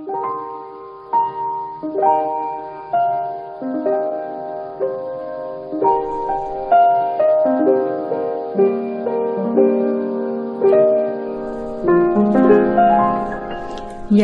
อย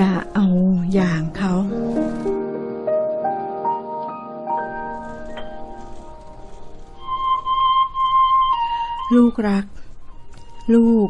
่าเอาอย่างเขา ลูกรัก ลูก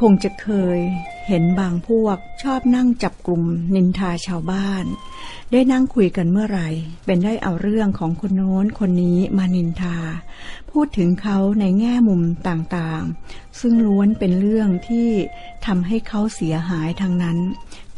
คงจะเคย เห็นบางพวกชอบนั่งจับกลุ่มนินทาชาวบ้าน ได้นั่งคุยกันเมื่อไหร่ เป็นได้เอาเรื่องของคนโน้นคนนี้มานินทา พูดถึงเขาในแง่มุมต่างๆ ซึ่งล้วนเป็นเรื่องที่ทำให้เขาเสียหายทางนั้น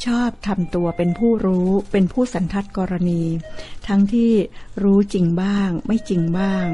ชอบทำตัวเป็นผู้รู้ เป็นผู้สันทัดกรณี ทั้งที่รู้จริงบ้าง ไม่จริงบ้าง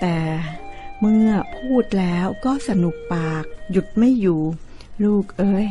แต่เมื่อพูดแล้วก็สนุกปาก หยุดไม่อยู่ ลูกเอ้ย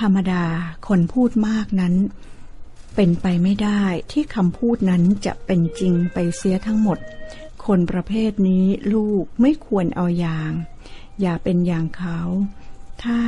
ธรรมดาคนพูดมากนั้น เป็นไปไม่ได้ที่คำพูดนั้นจะเป็นจริงไปเสียทั้งหมด คนประเภทนี้ลูกไม่ควรเอาอย่าง อย่าเป็นอย่างเขา ถ้า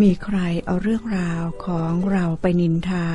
มีใครเอาเรื่องราวของเราไปนินทา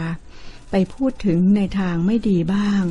ไปพูดถึงในทางไม่ดีบ้าง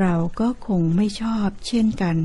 เราก็คงไม่ชอบเช่นกัน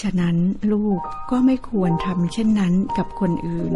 ฉะนั้นลูกก็ไม่ควรทำเช่นนั้นกับคนอื่น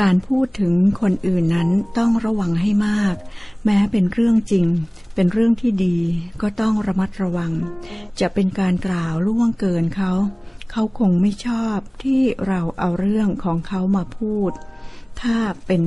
การพูดถึงคนอื่นนั้นต้องระวังให้มาก แม้เป็นเรื่องจริง เป็นเรื่องที่ดีก็ต้องระมัดระวัง จะเป็นการกล่าวล่วงเกินเขา เขาคงไม่ชอบที่เราเอาเรื่องของเขามาพูด ถ้าเป็น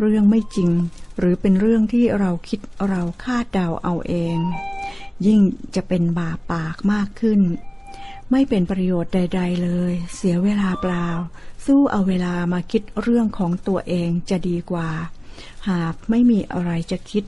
เรื่องไม่จริง หรือเป็นเรื่องที่เราคิดเราคาดเดาเอาเอง ยิ่งจะเป็นบาปากมากขึ้น ไม่เป็นประโยชน์ใด ๆ เลย เสียเวลาเปล่า สู้เอาเวลามาคิดเรื่องของตัวเองจะดีกว่า หากไม่มีอะไรจะคิด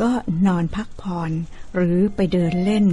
ก็นอนพักผ่อน หรือไปเดินเล่น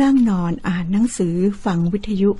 นั่งนอนอ่านหนังสือฟังวิทยุ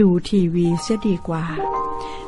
ดูทีวีเสียดีกว่า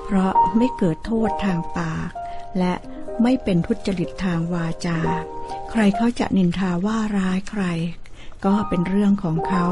เพราะไม่เกิดโทษทางปาก และไม่เป็นทุจริตทางวาจา ใครเขาจะนินทาว่าร้ายใคร ก็เป็นเรื่องของเขา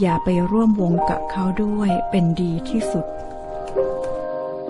อย่าไปร่วมวงกับเขาด้วยเป็นดีที่สุด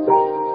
thank you